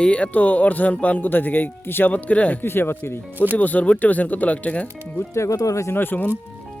এই এত অর্থায়ন পান কোথায় থেকে? কৃষি আবাদ করে? কৃষি আবাদ করি। প্রতি বছর বুঝতে পেরেছেন কত লাখ টাকা? বুঝতে গতবার পাইছি নয়শো মন।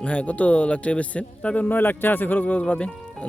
হ্যাঁ কত লাখ টাকা বেচছেন? তাদের নয় লাখ টাকা আছে খরচ খরচ বাদে।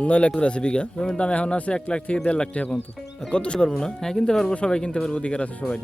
নয় লাখ করে আছে বিঘা? জমির দাম এখন আছে এক লাখ থেকে দেড় লাখ টাকা পর্যন্ত। কত পারব না? হ্যাঁ কিনতে পারব সবাই কিনতে পারব অধিকার আছে সবাই।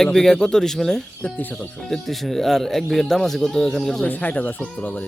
এক বিঘা কত ডিসমেলে তেত্রিশ শতাংশ। তেত্রিশ আর এক বিঘার দাম আছে কত এখানকার ষাট হাজার সত্তর হাজার।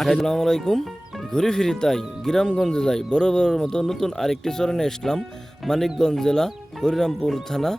আসসালামু আলাইকুম। ঘুরে ফিরি তাই গ্রামগঞ্জে যাই। বড় বড় মতো নতুন আরেকটি চরণে আসলাম, মানিকগঞ্জ জেলা, হরিরামপুর থানা,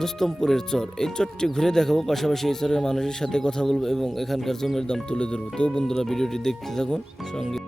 রুস্তমপুরের চর। এই চরটি ঘুরে দেখাবো, পাশাপাশি এই চরের মানুষের সাথে কথা বলব এবং এখানকার জমির দাম তুলে ধরবো। তো বন্ধুরা, ভিডিওটি দেখতে থাকুন, সঙ্গে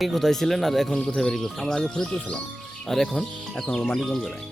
কোথায় ছিলেন আর এখন কোথায় বাড়ি করছেন আমরা আগে ফরিদপুর ছিলাম। আর এখন? এখন হলো মানিকগঞ্জ জেলায়।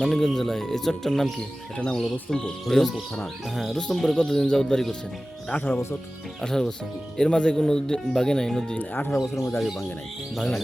মানিকগঞ্জ জেলায়। এই চরটার নাম কি? এটা নাম হলো রুস্তমপুর। হরিরামপুর থানা হ্যাঁ রুস্তমপুরে কতদিন যাবত বাড়ি করছেন? আঠারো বছর। আঠারো বছর। এর মাঝে কোনো বাগে নাই নদী? আঠারো বছরের মধ্যে আগে ভাঙে নাই। ভাঙে নাই।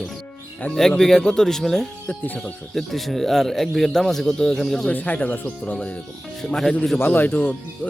এক বিঘা কত ডিসমেলে তেত্রিশ শতাংশ। তেত্রিশ আর এক বিঘার দাম আছে কত এখানকার ষাট হাজার সত্তর হাজার এরকম। মাটি যদি একটু ভালো হয় একটু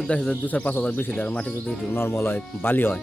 দেখা যায় দু চার পাঁচ হাজার বেশি দেয়। আর মাটি যদি একটু নর্মাল হয় বালি হয়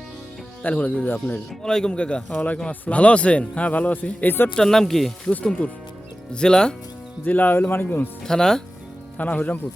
তাহলে হলে যদি আপনার ওয়ালাইকুম কাকা। ওয়ালাইকুম আসসালাম। ভালো আছেন? হ্যাঁ ভালো আছি। এই চরটার নাম কি? রুস্তমপুর। জেলা? জেলা হইল মানিকগঞ্জ। থানা? থানা হরিরামপুর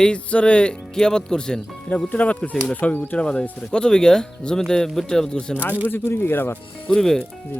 এই চরে কি আবাদ করছেন? এটা ভুট্টার আবাদ করছে এগুলো সবই ভুট্টার আবাদ হয়েছে কত বিঘা জমিতে বুট্টা আবাদ করছেন? আমি করছি কুড়ি বিঘের আবাদ। কুড়ি বিঘা? জি।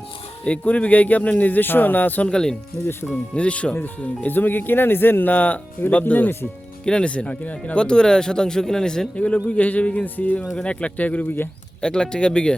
এই কুড়ি বিঘায় কি আপনার নিজস্ব হ্যাঁ। না সনকালীন? নিজস্ব জমি। নিজস্ব? নিজস্ব এই জমি কি কিনা নিছেন না কিনে নিছি। কিনা নিছেন? হ্যাঁ কত করে। শতাংশ কিনা নিছেন? এগুলো বিঘা হিসেবে কিনছি মনে এক লাখ টাকা করে বিঘা। এক লাখ টাকা বিঘে।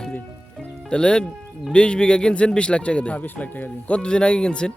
তাহলে বিশ বিঘা কিনছেন বিশ লাখ টাকা দিয়ে। হ্যাঁ বিশ লাখ টাকা দিন কতদিন আগে কিনছেন?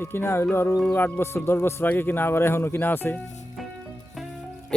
এই কিনা হইল আরও আট বছর দশ বছর আগে কিনা আবার এখনও কিনা আছে।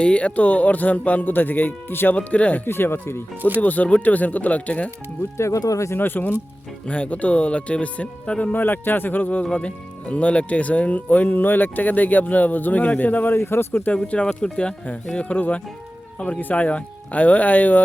এই এত অর্থায়ন পান কোথায় থেকে? কৃষি আবাদ করে? কৃষি আবাদ করি। প্রতি বছর বুটতে পেয়েছেন কত লাখ টাকা? বুঝতে গতবার পাইছি নয়শো মন। হ্যাঁ কত লাখ টাকা বেচছেন? তাদের নয় লাখ টাকা আছে খরচ বাদে। নয় লাখ টাকা আছে। ওই নয় লাখ টাকা দিয়ে কি আপনার জমি নয় কিনবেন? আবার খরচ করতে হয় বুটের আবাদ করতে হয়। হ্যাঁ। খরচ হয় আবার কিছু আয় হয়।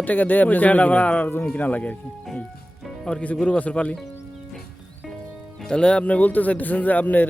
টাকা দিয়ে আপনি। আর জমি কিনা লাগে আর কি। এই। কিছু গরু বাছুর পালি। তাহলে আপনি বলতে চাইতেছেন যে আপনার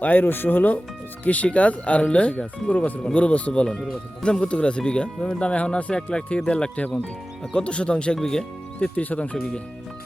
আয়ের উৎস হলো কৃষিকাজ আর হলে গরু বাছুর পালন। দাম কত করে আছে বিঘা? জমির দাম এখন আছে এক লাখ থেকে দেড় লাখ টাকা পর্যন্ত। কত শতাংশ এক বিঘা? তেত্রিশ শতাংশ বিঘে।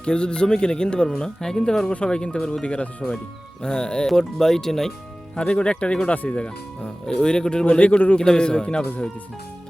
কেউ যদি জমি কিনে কিনতে পারব না? হ্যাঁ কিনতে পারব সবাই কিনতে পারব অধিকার আছে সবাই হ্যাঁ বা ইটে নাই? আর রেকর্ড একটা রেকর্ড আছে এই জায়গা হ্যাঁ, ওই- রেকর্ডের বলে রেকর্ডের কিনা বেচা হয়। হইতেছে।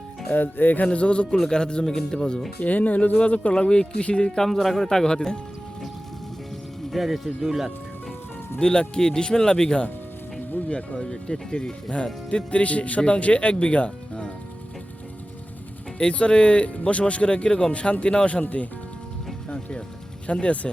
এখানে যোগাযোগ করলে কার হাতে জমি কিনতে পাওয়া যাবে? এখানে হলো যোগাযোগ করা লাগবে এই কৃষি কাম যারা করে তাকে হাতে। দুই লাখ। দুই লাখ কি? ডিসমেল না বিঘা? হ্যাঁ তেত্রিশ শতাংশে এক বিঘা। হ্যাঁ। এই চরে বসবাস করে কীরকম? শান্তি না অশান্তি? শান্তি আছে।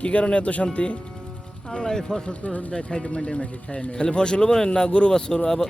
কি কারণে এত শান্তি? খালি ফসল বলেন না গরু বাছুর আবার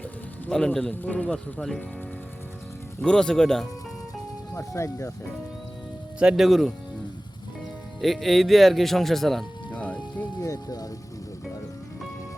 পালন টালেন গরু বাছুর গরু আছে কয়টা? আমার চারটে আছে। চারটে গরু? এই- দিয়ে আর কি সংসার চালান?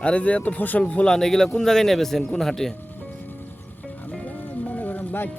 আর এই যে এত ফসল ফুলান এগুলা কোন জায়গায় নেবেছেন কোন হাটে?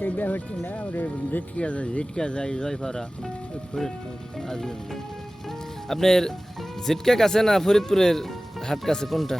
বিয়ে হচ্ছে না ঝিটকা ঝিটকা জয়পাড়া ফরিদপুর আপনার জিটকা কাছে না ফরিদপুরের হাট কাছে কোনটা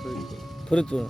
ফরিদপুর। ফরিদপুর।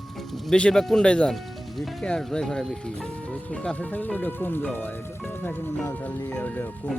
বেশিরভাগ কোনটায় যান? ঝিটকা আর জয়পাড়া বেশি যায় ফরিদপুর কাছে থাকলে ওটা কম যাওয়া হয়। এটা কাছে মাল চাল নিয়ে ওটা কম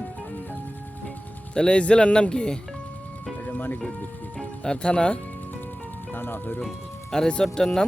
তাহলে এই জেলার নাম কি? এটা মানিকগঞ্জ ডিস্ট্রিক্ট। আর থানা? থানা হইরমপুর আর এই চরটার নাম?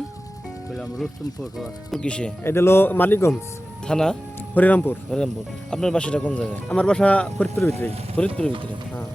বললাম রুস্তম পটুয়া কিসে? এটা হলো মালিকগঞ্জ থানা? হরিরামপুর। হরিরামপুর। আপনার বাসাটা কোন জায়গায়? আমার বাসা ফরিদপুরের ভিতরে। ফরিদপুরের ভিতরে? হ্যাঁ।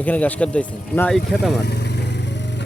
এখানে ঘাস কাটতেছেন না এই খেত আমার।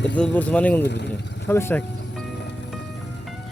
এটা তো বলছে মানিগঞ্জের ভিতরে। সমস্যা কি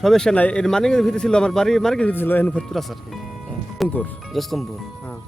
সমস্যা নাই। এর মানিকের ভিতরে ছিল আমার বাড়ি মার্কেটের ভিতরে ছিল এখন ফরিদপুর আছে আর কি। হ্যাঁ।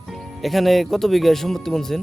এখানে কত বিঘা সম্পত্তি বলছেন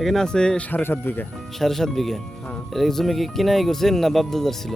এখানে আছে সাড়ে সাত বিঘা। সাড়ে সাত বিঘা? হ্যাঁ। এর জমি কি কিনাই করছেন না বাপদাদার ছিল?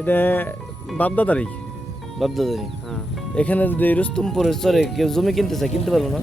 এটা বাপদাদারই। বাপদাদারি হ্যাঁ। এখানে যদি রুস্তমপুরের চরে কেউ জমি কিনতে চায় কিনতে পারব না?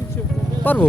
পারব।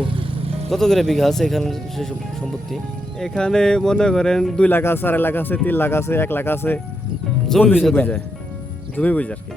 কত করে বিঘা আছে এখানে সে সম্পত্তি? এখানে মনে করেন দুই লাখ আছে আড়াই লাখ আছে তিন লাখ আছে এক লাখ আছে। জমি যায়। জমি বুঝে আর কি।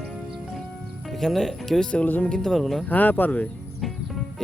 এখানে কেউ ইচ্ছে করলে জমি কিনতে পারব না? হ্যাঁ পারবে।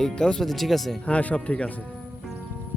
এই কাগজপাতি ঠিক আছে? হ্যাঁ সব ঠিক আছে।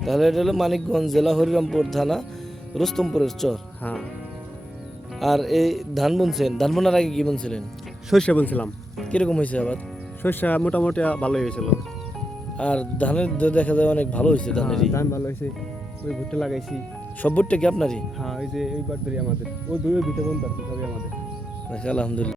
তাহলে এটা হলো মানিকগঞ্জ জেলা হরিরামপুর থানা রুস্তমপুরের চর। হ্যাঁ। আর এই ধান বুনছেন ধান বোনার আগে কি বুনছিলেন? সর্ষে বলছিলাম কীরকম হয়েছে আবার সর্ষে মোটামুটি ভালো হয়েছিল। আর ধানের দেখা যায় অনেক ভালো হয়েছে হ্যাঁ, ধান ভালো হয়েছে। ওই ভুট্টা লাগাইছি। সব ভুট্টা কি আপনারই? হ্যাঁ ওই যে এই বাড়ি আমাদের। ওই দুই ভিটে বন্ধ সবই আমাদের। আলহামদুলিল্লাহ।